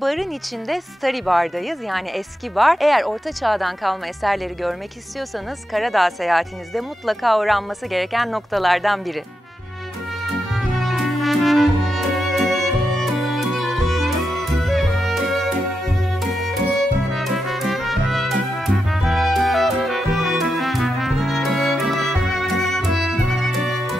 barın içinde Stari Bar'dayız yani eski bar. Eğer orta çağdan kalma eserleri görmek istiyorsanız Karadağ seyahatinizde mutlaka uğranması gereken noktalardan biri.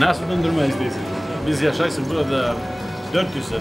Nasıl dondurma istiyorsun? Biz yaşaysın burada 400 sene.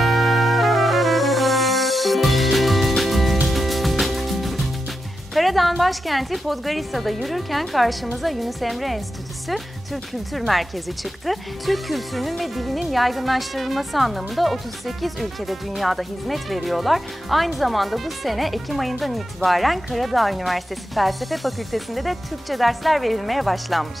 Karadağ'ın başkenti Podgorica'da yürürken karşımıza Yunus Emre Enstitüsü Türk Kültür Merkezi çıktı. Türk kültürünün ve dilinin yaygınlaştırılması anlamında 38 ülkede dünyada hizmet veriyorlar. Aynı zamanda bu sene Ekim ayından itibaren Karadağ Üniversitesi Felsefe Fakültesi'nde de Türkçe dersler verilmeye başlanmış.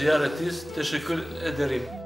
Ziyaretiniz teşekkür ederim.